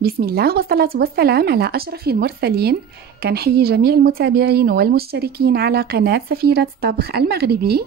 بسم الله والصلاة والسلام على أشرف المرسلين. كنحيي جميع المتابعين والمشتركين على قناة سفيرة الطبخ المغربي.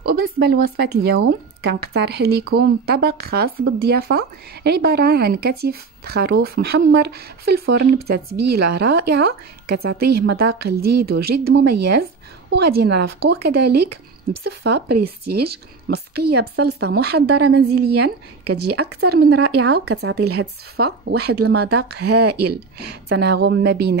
وبالنسبة لوصفة اليوم كنقترح لكم طبق خاص بالضيافة عبارة عن كتف خروف محمر في الفرن بتتبيلة رائعة كتعطيه مذاق لذيذ وجد مميز وغادي نرافقوه كذلك. بصفة بريستيج مسقية بصلصة محضرة منزليا كتجي أكثر من رائعة وكتعطي لهاد الصفة واحد المذاق هائل. تناغم ما بين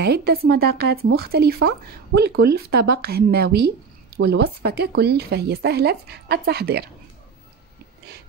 عدة مذاقات مختلفة والكل في طبق هماوي والوصفة ككل فهي سهلة التحضير.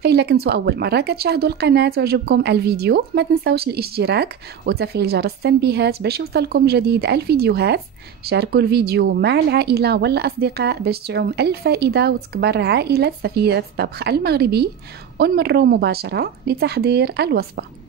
فإلا كنتوا أول مرة كتشاهدوا القناة وعجبكم الفيديو ما تنساوش الاشتراك وتفعيل جرس التنبيهات باش يوصلكم جديد الفيديوهات. شاركوا الفيديو مع العائلة والأصدقاء باش تعم الفائدة وتكبر عائلة سفيرة الطبخ المغربي. ونمروا مباشرة لتحضير الوصفة.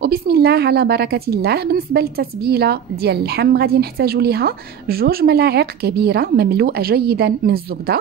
وبسم الله على بركة الله. بالنسبة للتتبيلة ديال اللحم غادي نحتاجو ليها جوج ملاعق كبيرة مملوءة جيدا من الزبدة.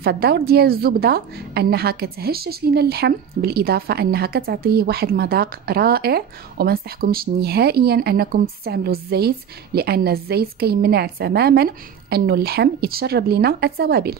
فالدور ديال الزبدة أنها كتهشش لنا اللحم بالإضافة أنها كتعطيه واحد المذاق رائع. وما نصحكمش نهائيا أنكم تستعملوا الزيت لأن الزيت كيمنع تماما انه اللحم يتشرب لنا التوابل.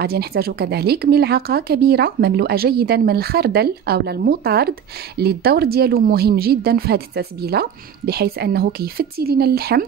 غادي نحتاجو كذلك ملعقة كبيرة مملوءة جيدا من الخردل أو المطارد اللي الدور ديالو مهم جدا في هذه التتبيله بحيث أنه كيفتي لنا اللحم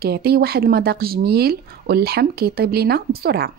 كيعطيه واحد المذاق جميل واللحم كيطيب لنا بسرعة.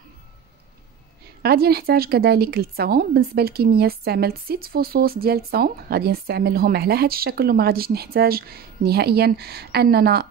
غادي نحتاج كذلك الثوم بالنسبة للكمية استعملت ست فصوص ديال الثوم غادي نستعملهم على هذا الشكل وما غاديش نحتاج نهائيا أننا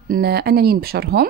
أنني نبشرهم.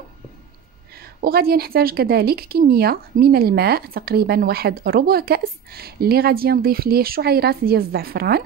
وغادي نحتاج كذلك كمية من الماء تقريبا واحد ربع كأس اللي غادي نضيف ليه شعيرات ديال الزعفران.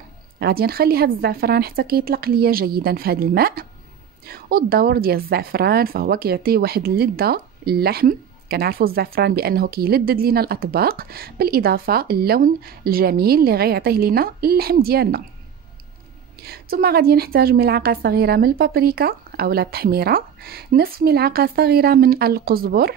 غادي نخلي هذا الزعفران حتى كيطلق ليا جيدا في هذا الماء. والدور ديال الزعفران فهو كيعطي واحد اللذة اللحم. كنعرفوا الزعفران بأنه كيلذذ لينا الأطباق بالإضافة اللون الجميل اللي غيعطيه لنا اللحم ديالنا. ثم غادي نحتاج ملعقة صغيرة من البابريكا أو التحميره نصف ملعقة صغيرة من القزبر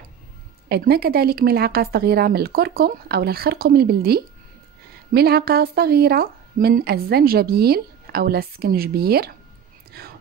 عندنا كذلك ملعقة صغيرة من الكركم أو الخرقوم البلدي ملعقة صغيرة من الزنجبيل أو السكنجبير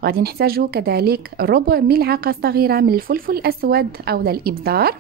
وغادي نحتاجو كذلك ربع ملعقة صغيرة من الفلفل الأسود أو الابزار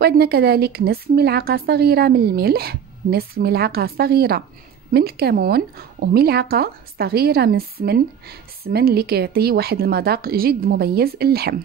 وعندنا كذلك نصف ملعقة صغيرة من الملح نصف ملعقة صغيرة من الكمون وملعقة صغيرة من السمن. السمن اللي كيعطي واحد المذاق جد مميز للحم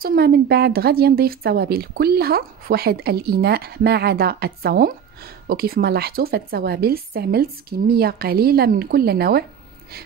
ثم من بعد غادي نضيف التوابل كلها في واحد الإناء ما عدا الثوم. وكيف ما لاحظتوا فالتوابل استعملت كمية قليلة من كل نوع.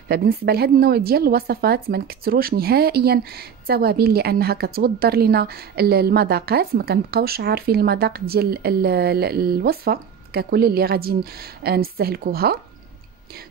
فبالنسبة لهذا النوع ديال الوصفات ما نكثروش نهائيا التوابل لأنها كتوضر لنا المذاقات ما كنبقاوش عارفين المذاق ديال الوصفة. ككل اللي غادي نستهلكوها.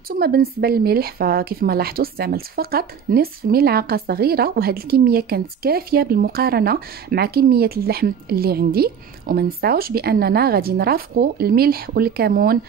ثم بالنسبة للملح فكيف ما لاحظتوا استعملت فقط نصف ملعقة صغيرة وهذه الكمية كانت كافية بالمقارنة مع كمية اللحم اللي عندي. وما نساوش بأننا غادي نرافقوا الملح والكمون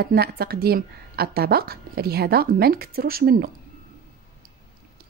أثناء تقديم الطبق فلهذا ما نكثروش منه.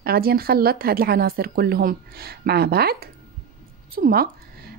غادي نخلط هاد العناصر كلهم مع بعض. ثم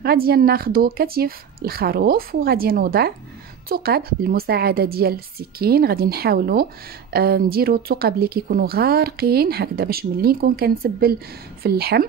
غادي ناخذ كتف الخروف وغادي نوضع الثقب بالمساعده ديال السكين. غادي نحاولوا آه نديروا الثقب اللي كيكونوا غارقين هكذا باش ملي نكون كنتبل في اللحم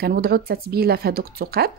كنوضعوا التتبيلة في هذوك الثقب.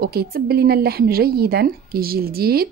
وكيتبل لنا اللحم جيدا كيجي لذيذ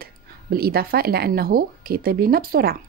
بالإضافة إلى أنه كيطيب لنا بسرعة.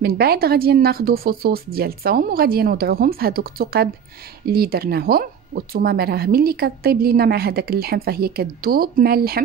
من بعد غادي ناخذ فصوص ديال الثوم وغادي نوضعوهم في هذوك الثقب اللي درناهم. والثومة راه ملي كطيب لينا مع هذاك اللحم فهي كتذوب مع اللحم.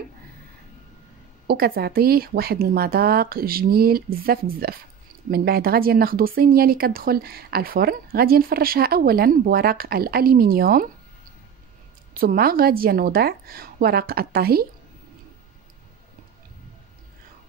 وكتعطيه واحد المذاق جميل بزاف بزاف. من بعد غادي ناخذ صينية اللي كتدخل الفرن. غادي نفرشها اولا بورق الالومنيوم ثم غادي نوضع ورق الطهي.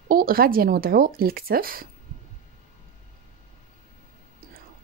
وغادي نوضعو الكتف.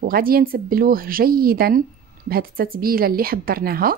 وغادي نتبلوه جيدا بهاد التتبيلة اللي حضرناها.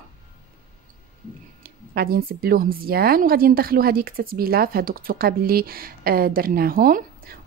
غادي نتبلوه مزيان وغادي ندخلو هذيك التتبيلة في هذوك الثقاب اللي آه، درناهم.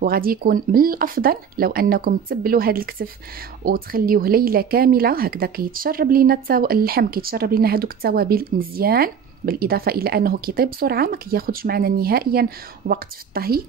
وغادي يكون من الأفضل لو أنكم تبلوا هذا الكتف وتخليوه ليلة كاملة. هكذا كيتشرب لينا التو... اللحم كيتشرب لينا هذوك التوابل مزيان. بالإضافة إلى أنه كيطيب بسرعة ما كياخذش معنا نهائيا وقت في الطهي.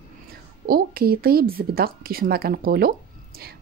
وكيطيب زبدة كيف ما كنقولوا.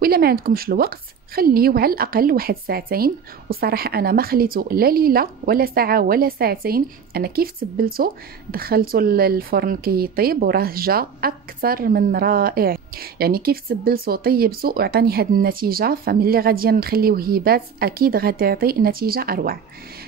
وإلا ما عندكمش الوقت خليوه على الأقل واحد ساعتين. وصراحة أنا ما خليته لا ليلة ولا ساعة ولا ساعتين. أنا كيف تبلته دخلته للفرن كيطيب وراه جا أكثر من رائع. يعني كيف تبلته طيبته وعطاني هاد النتيجة فملي غادي نخليوه يبات أكيد غتعطي نتيجة أروع.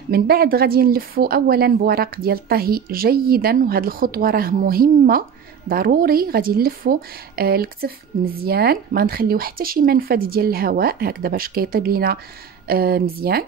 من بعد غادي نلفو اولا بورق ديال الطهي جيدا وهاد الخطوة راه مهمة ضروري غادي نلفو آه الكتف مزيان. ما نخليو حتى شي منفذ ديال الهواء هكذا باش كيطيب لينا آه مزيان.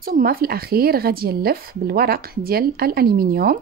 ثم في الأخير غادي نلف بالورق ديال الالومنيوم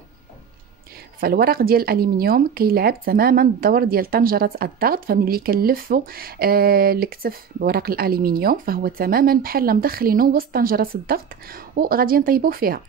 فالورق ديال الالومنيوم كيلعب تماما الدور ديال طنجرة الضغط. فملي كنلفو آه الكتف بورق الالومنيوم فهو تماما بحال مدخلينه وسط طنجرة الضغط وغادي نطيبو فيها.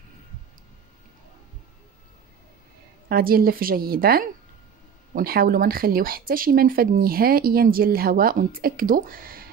غادي نلف جيدا ونحاولوا ما نخليو حتى شي منفذ نهائيا ديال الهواء ونتاكدوا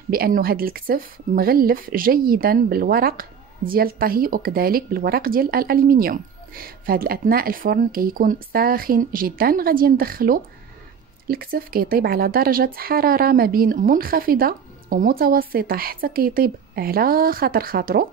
بانه هذا الكتف مغلف جيدا بالورق ديال الطهي وكذلك بالورق ديال الالومنيوم هذه الأثناء الفرن كيكون ساخن جدا. غادي ندخلو. الكتف كيطيب على درجة حرارة ما بين منخفضة ومتوسطة حتى كيطيب على خاطر خاطرو.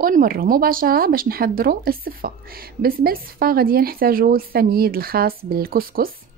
ونمروا مباشرة باش نحضروا السفه بالنسبة للسفه غادي نحتاجوا السميد الخاص بالكسكس.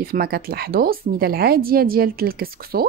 كيف ما كتلاحظوا السميدة العادية ديال الكسكسو.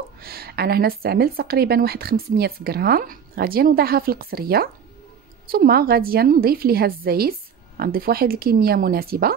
أنا هنا استعملت تقريبا واحد 500 غرام. غادي نوضعها في القصرية. ثم غادي نضيف ليها الزيت. غنضيف واحد الكمية مناسبة.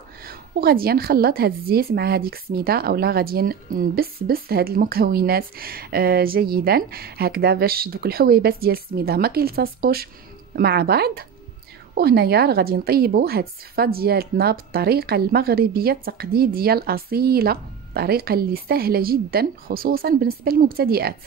وغادي نخلط هاد الزيت مع هذيك السميدة. أولا غادي نبس بس هاد المكونات آه جيدا. هكذا باش دوك الحويبات ديال السميدة ما كيلتصقوش مع بعض. وهنايا غادي نطيبوا هاد السفه ديالنا بالطريقة المغربية التقليديه الأصيلة طريقة اللي سهلة جدا خصوصا بالنسبة للمبتدئات.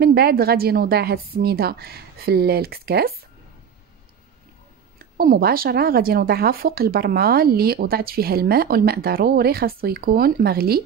من بعد غادي نوضع هاد السميدة في الكسكاس. ومباشرة غادي نوضعها فوق البرمة اللي وضعت فيها الماء والماء ضروري خاصو يكون مغلي.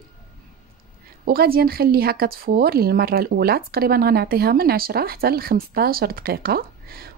وغادي نخليها كتفور للمرة الأولى. تقريبا غنعطيها من 10 حتى ل 15 دقيقة.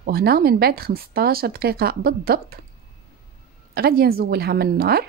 وهنا من بعد 15 دقيقة بالضبط. غادي نزولها من النار.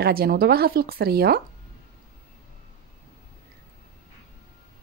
غادي نوضعها في القصرية.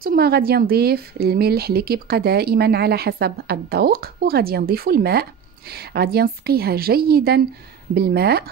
ثم غادي نضيف الملح اللي كيبقى دائما على حسب الذوق. وغادي نضيف الماء. غادي نسقيها جيدا بالماء.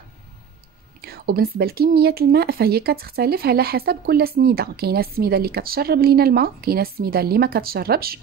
وبالنسبة لكمية الماء فهي كتختلف على حسب كل سميدة. كاينة السميدة اللي كتشرب لينا الماء كاينة السميدة اللي ما كتشربش.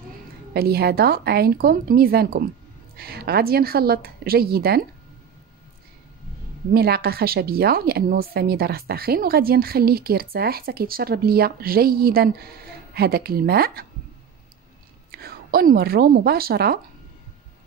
فلهذا عينكم ميزانكم. غادي نخلط جيدا بملعقه خشبية لأنه السميدة راه ساخن وغادي نخليه كيرتاح حتى كيتشرب ليا جيدا هذاك الماء. ونمروا مباشرة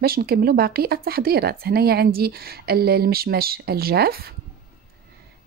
باش نكملوا باقي التحضيرات. هنايا عندي المشمش الجاف.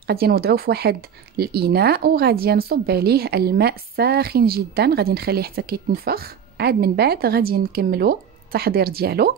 غادي نوضعوه في واحد الإناء وغادي نصب عليه الماء ساخن جدا. غادي نخليه حتى كيتنفخ. عاد من بعد غادي نكملو التحضير ديالو.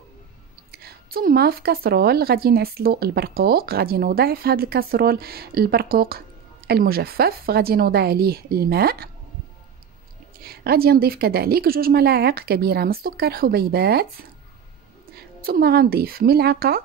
ثم في كاسرول غادي نعسلو البرقوق. غادي نوضع في هذا الكاسرول البرقوق المجفف. غادي نوضع عليه الماء. غادي نضيف كذلك جوج ملاعق كبيرة من السكر حبيبات. ثم غنضيف ملعقة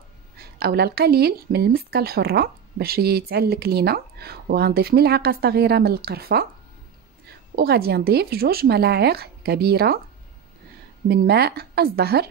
أولا القليل من المسكة الحرة. باش يتعلك لينا. وغنضيف ملعقة صغيرة من القرفة. وغادي نضيف جوج ملاعق كبيرة من ماء الزهر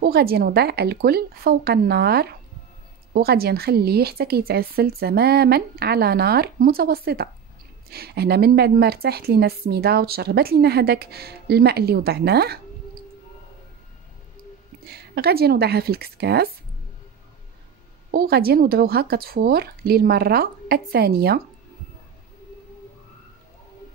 وغادي نوضع الكل فوق النار. وغادي نخليه حتى كيتعسل تماما على نار متوسطة. هنا من بعد ما ارتاحت لينا السميدة وتشربت لينا هذاك الماء اللي وضعناه غادي نوضعها في الكسكاس. وغادي نوضعوها كتفور للمرة الثانية.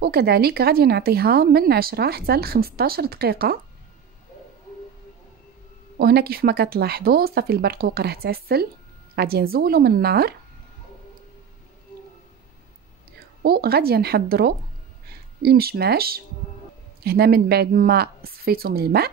وكذلك غادي نعطيها من 10 حتى ل 15 دقيقة. وهنا كيف ما كتلاحظوا صافي البرقوق راه تعسل. غادي نزولو من النار. وغادي نحضروا المشماش. هنا من بعد ما صفيتو من الماء.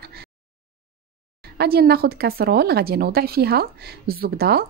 غادي ناخذ كاسرول غادي نوضع فيها الزبدة.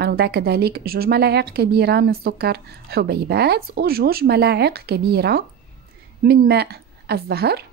غنوضع كذلك جوج ملاعق كبيرة من سكر حبيبات وجوج ملاعق كبيرة من ماء الزهر.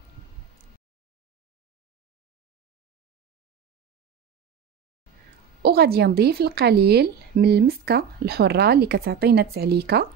وغادي نضيف القليل من المسكة الحرة اللي كتعطينا التعليكة.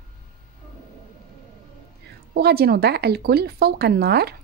وغادي نوضع الكل فوق النار.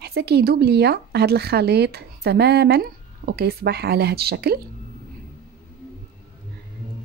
حتى كيذوب ليا هذا الخليط تماما وكيصبح على هذا الشكل.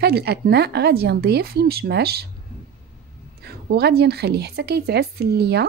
هذا الأثناء غادي نضيف المشماش وغادي نخليه حتى كيتعسل ليا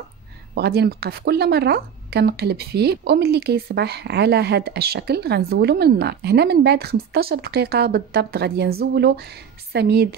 وغادي نبقى في كل مرة كنقلب فيه. وملي كيصبح على هذا الشكل غنزولو من النار. هنا من بعد 15 دقيقة بالضبط غادي نزولو السميد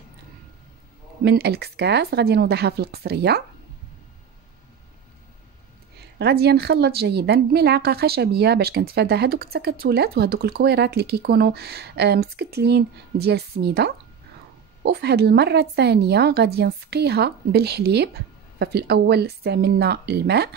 من الكسكاس. غادي نوضعها في القصرية. غادي نخلط جيدا بملعقة خشبية باش كنتفادى هذوك التكتلات وهذوك الكويرات اللي كيكونوا آه، متكتلين ديال السميدة. وفي هذه المرة الثانية غادي نسقيها بالحليب. ففي الأول استعملنا الماء.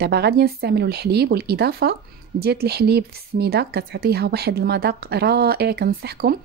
دابا غادي نستعملوا الحليب والإضافة ديال الحليب في السميدة. كتعطيها واحد المذاق رائع كنصحكم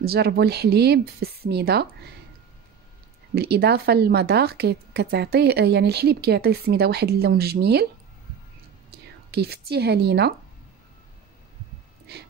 تجربوا الحليب في السميدة. بالإضافة للمذاق كتعطيه يعني الحليب كيعطي السميدة واحد اللون جميل. كيفتيها لينا.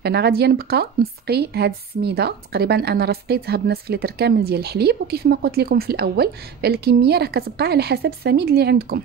فأنا غادي نبقى نسقي هاد السميدة. تقريبا أنا راه سقيتها بنصف لتر كامل ديال الحليب وكيف ما قلت لكم في الأول فالكميه راه كتبقى على حسب السميد اللي عندكم.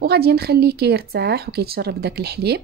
وغادي نخليه كيرتاح وكيتشرب داك الحليب.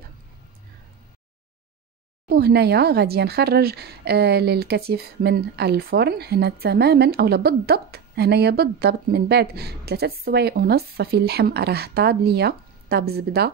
وهنايا غادي نخرج آه للكتف من الفرن. هنا تماما اولا بالضبط؟ هنايا بالضبط من بعد ثلاثة سوايع ونص. صافي اللحم راه طاب ليا طاب زبدة.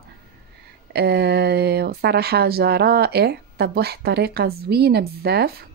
آه صراحة جا رائع طاب بواحد الطريقة زوينة بزاف.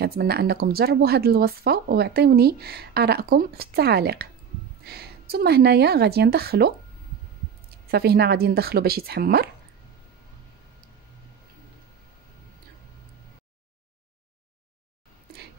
كنتمنى أنكم تجربوا هذه الوصفة واعطيوني آرائكم في التعاليق. ثم هنايا غادي ندخلو. صافي هنا غادي ندخلو باش يتحمر.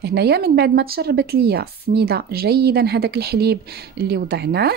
هنايا من بعد ما تشربت ليا السميده جيدا هذاك الحليب اللي وضعناه.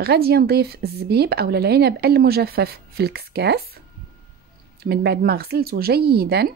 غادي نضيف الزبيب اولا العنب المجفف في الكسكاس. من بعد ما غسلته جيدا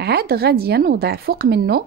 عاد غادي نوضع فوق منه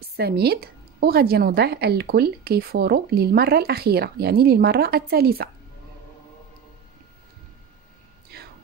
السميد وغادي نوضع الكل كيفورو للمرة الأخيرة يعني للمرة الثالثة.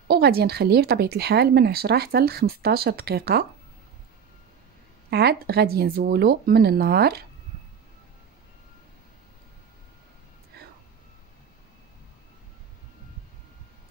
وغادي نخليه بطبيعة الحال من 10 حتى ل 15 دقيقة. عاد غادي نزولو من النار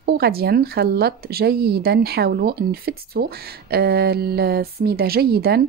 وغادي نخلط جيدا نحاولوا نفتتو آه، السميدة جيدا.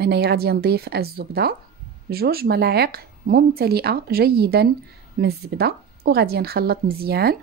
هنايا غادي نضيف الزبدة. جوج ملاعق ممتلئة جيدا من الزبدة. وغادي نخلط مزيان.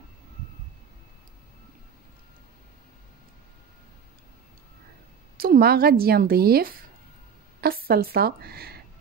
ثم غادي نضيف الصلصة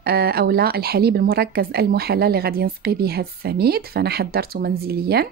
آه، أو لا الحليب المركز المحلى اللي غادي نسقي به هذا السميد. فأنا حضرته منزليا.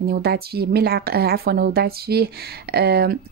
يعني وضعت فيه ملعق آه عفوا وضعت فيه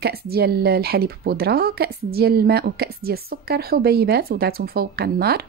كأس ديال الحليب بودرة كأس ديال الماء وكأس ديال السكر حبيبات. وضعتهم فوق النار.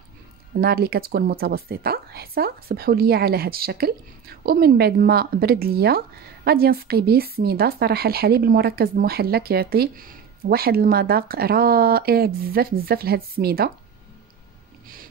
النار اللي كتكون متوسطة حتى صبحوا ليا على هذا الشكل. ومن بعد ما برد ليا غادي نسقي به السميدة. صراحة الحليب المركز المحلى كيعطي واحد المذاق رائع بزاف بزاف لهاد السميدة.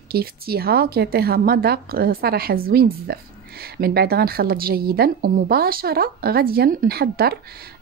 كيفتيها كيعطيها مذاق آه، صراحة زوين بزاف. من بعد غنخلط جيدا ومباشرة غادي نحضر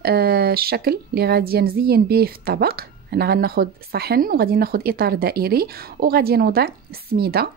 آه، الشكل اللي غادي نزين به في الطبق. أنا غناخذ صحن وغادي ناخذ إطار دائري وغادي نوضع السميدة.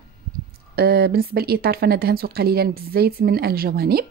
آه، بالنسبة للإطار فأنا دهنته قليلا بالزيت من الجوانب.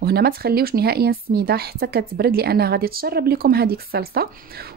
وهنا ما تخليوش نهائيا السميدة حتى كتبرد لأنها غادي تشرب لكم هذيك الصلصة.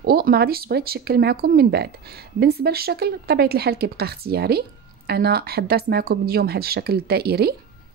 وما غاديش تبغي تشكل معكم من بعد. بالنسبة للشكل بطبيعة الحال كيبقى اختياري. أنا حضرت معكم اليوم هذا الشكل الدائري.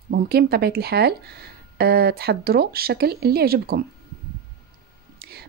ممكن بطبيعة الحال أه تحضروا الشكل اللي يعجبكم.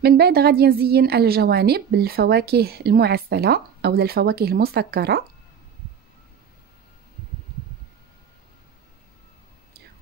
من بعد غادي نزين الجوانب بالفواكه المعسلة أو الفواكه المسكرة.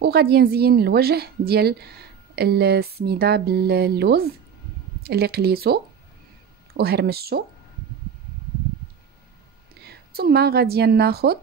وغادي نزين الوجه ديال السميدة باللوز اللي قليته وهرمشته ثم غادي ناخذ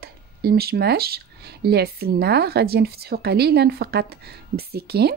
المشماش اللي عسلناه غادي نفتحو قليلا فقط بالسكين.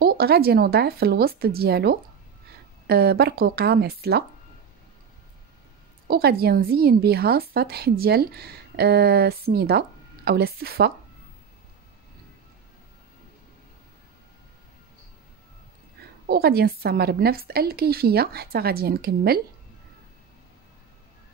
وغادي نوضع في الوسط ديالو آه، برقوقة معسلة. وغادي نزين بها السطح ديال آه السميده أولا السفه وغادي نستمر بنفس الكيفية حتى غادي نكمل.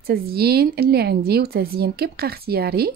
التزيين اللي عندي وتزيين كيبقى اختياري.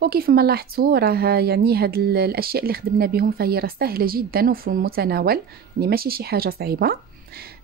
وكيف ما لاحظتوا راه يعني هاد الأشياء اللي خدمنا بهم فهي راه سهلة جدا وفي المتناول يعني ماشي شي حاجة صعيبة.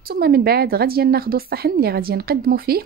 ثم من بعد غادي ناخذ الصحن اللي غادي نقدموا فيه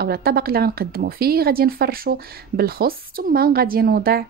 أو الطبق اللي غنقدموا فيه غادي نفرشوا بالخص. ثم غادي نوضع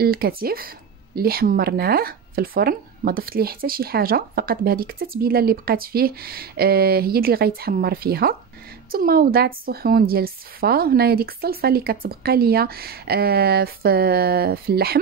الكتف اللي حمرناه. في الفرن ما ضفت ليه حتى شي حاجة فقط بهذيك التتبيلة اللي بقات فيه آه هي اللي غيتحمر فيها. ثم وضعت الصحون ديال الصفة. هنايا ديك الصلصة اللي كتبقى ليا آه في في اللحم.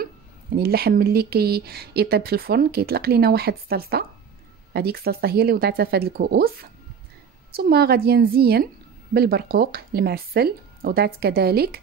يعني اللحم ملي كيطيب في الفرن كيطلق لينا واحد الصلصة. هذيك الصلصة هي اللي وضعتها في هذه الكؤوس. ثم غادي نزين بالبرقوق المعسل. وضعت كذلك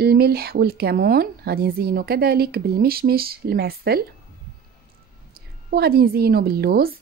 الملح والكمون. غادي نزينو كذلك بالمشمش المعسل. وغادي نزينو باللوز.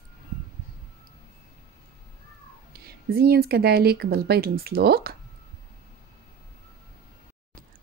زينت كذلك بالبيض المسلوق.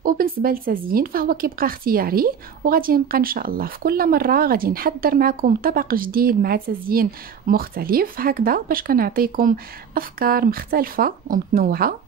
وبالنسبة للتزيين فهو كيبقى اختياري وغادي نبقى إن شاء الله. في كل مرة غادي نحضر معكم طبق جديد مع تزيين مختلف هكذا باش كنعطيكم أفكار مختلفة ومتنوعة.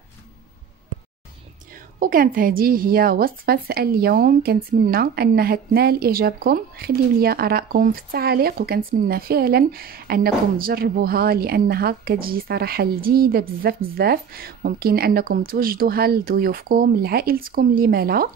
وكانت هذه هي وصفة اليوم. كنتمنى أنها تنال إعجابكم. خليو لي آراءكم في التعاليق وكنتمنى فعلا أنكم تجربوها لأنها كتجي صراحة لذيذة بزاف بزاف. ممكن أنكم توجدوها لضيوفكم لعائلتكم لما لا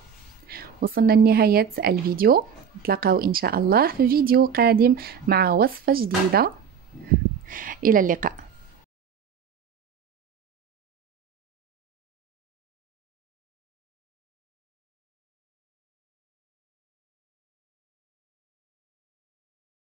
وصلنا لنهاية الفيديو. نتلاقاو إن شاء الله في فيديو قادم مع وصفة جديدة. إلى اللقاء.